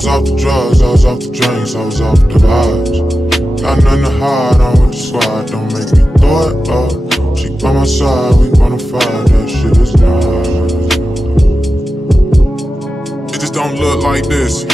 I was off the drugs, I was off the drinks, I was off the vibes. Got nothing to hide, I'm with the squad, don't make me throw it up. Oh. She by my side, we wanna fight, that shit is nice. It just don't look like this.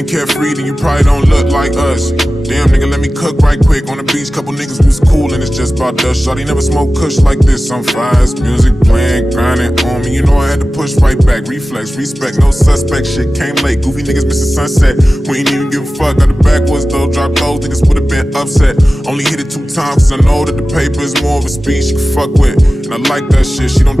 Living carefree, then you probably don't look like us. Damn, nigga, let me cook right quick. On the beach, couple niggas was cool, and it's just about dust. Shawty never smoke kush like this. I'm fast, music playing, grinding on me. You know I had to push right back. Reflex, respect, no suspect. Shit came late. Goofy niggas missing sunset. We ain't even give a fuck. Got the backwards though, those niggas would've been upset. Only hit it two times, cause I know that the paper is more of a speed she can fuck with. And I like that shit. She don't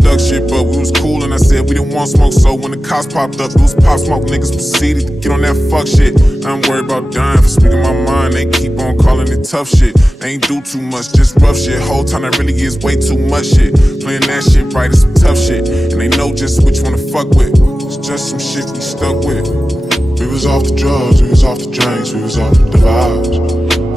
duck shit, but we was cool, and I said we didn't want smoke. So when the cops popped up, those pop smoke niggas proceeded to get on that fuck shit. I'm worried about dying for speaking my mind they keep on calling it tough shit. They ain't do too much, just rough shit. Whole time that really is way too much shit. Playing that shit right is some tough shit. And they know just which one to fuck with. It's just some shit we stuck with. We was off the drugs, we was off the drinks, we was off the vibes.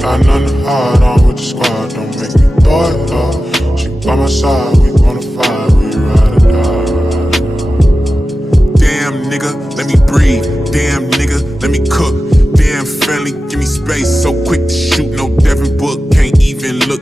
Got nothing to hide on with the squad, don't make me it up. Uh. She by my side, we wanna fight, we ride or die. Damn nigga, let me breathe. Damn nigga, let me cook damn friendly, give me space. So quick to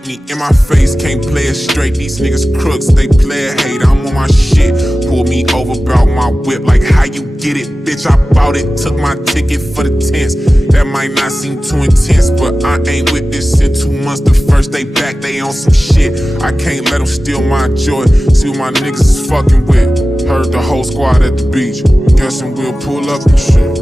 in my face, can't play it straight. These niggas crooks, they play it hate. I'm on my shit. Pull me over, bout my whip, like how you get it, bitch. I bought it, took my ticket for the tents. That might not seem too intense, but I ain't with this in two months. The first day back, they on some shit. I can't let them steal my joy. See what my niggas is fucking with. Heard the whole squad at the beach. Guessing we'll pull up and shit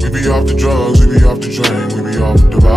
We be off the drugs, we be off the drink, we be off the vibes.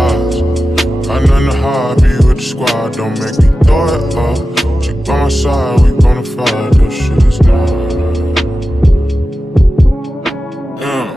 verified, your shit is down. Yeah.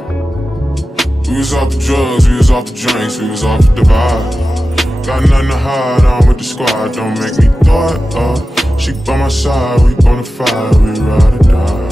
We was off the drugs, we was off the drinks, we was off the vibe. Got nothing to hide, I'm with the squad, don't make me throw it up. She by my side, we on the fire, we ride or die.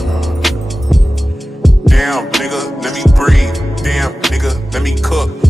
Damn, nigga, let me breathe. Damn, nigga, let me cook.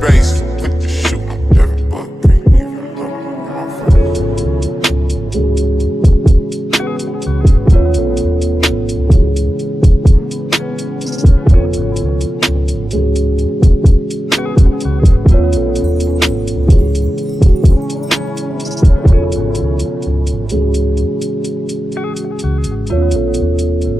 space.